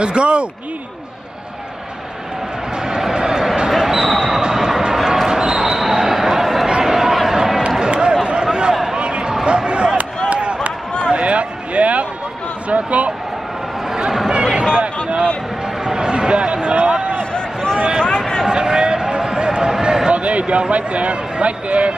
Let's go. circle. He's backing up. He's backing up. Oh, there you go. Right there. Right there.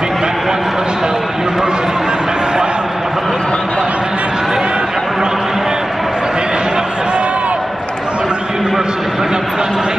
Big man, one personal. University.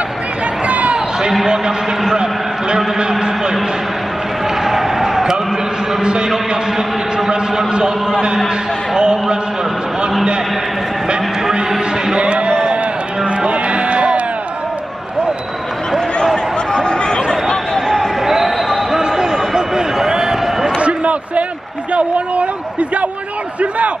got one on him. He's got one on him. Shoot him out.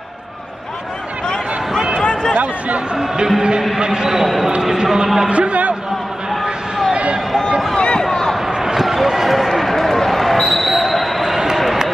That was shit. Shoot him out.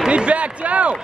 He backed out.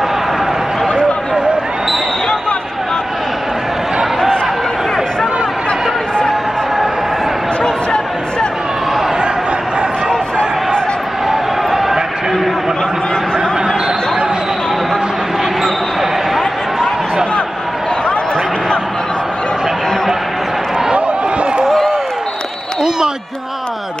Oh my God.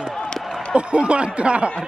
Oh my God.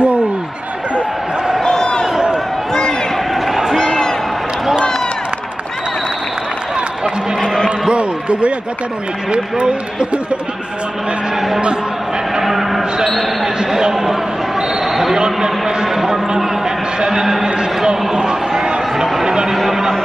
Whoa. Bro, the way I got that on the clip, bro. Number seven is Everybody coming up.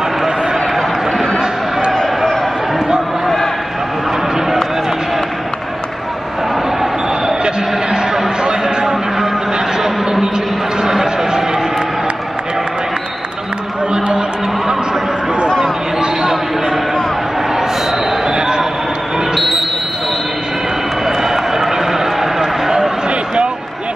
Jessica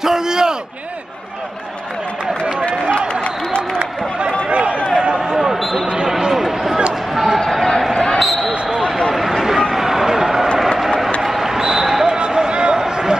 Turn me up! Again.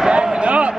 Backing up.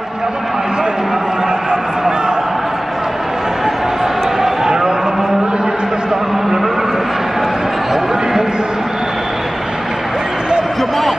Come on!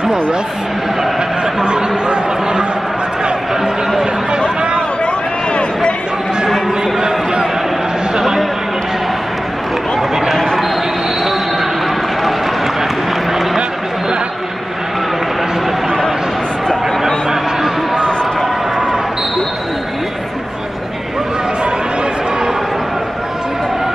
Come on, ref.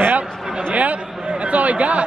Yep. Yep. That's all he got.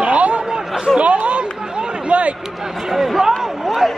Stop. Stop. Like, bro, what?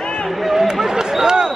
Where's the stuff?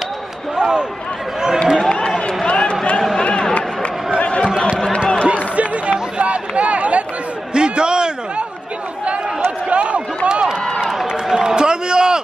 He's sitting outside the. Let's just He done! go. Let's get this done. Let's go. Come on. Turn me up!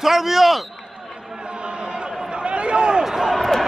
Turn me up!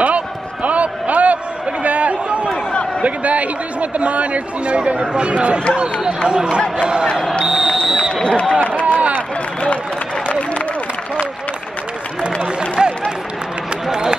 Oh, oh, oh, look at that. Look at that. He just went the minors. You know you're going to get fucked up.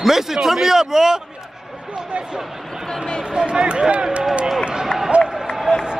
Mason, turn me up, bro! Hey,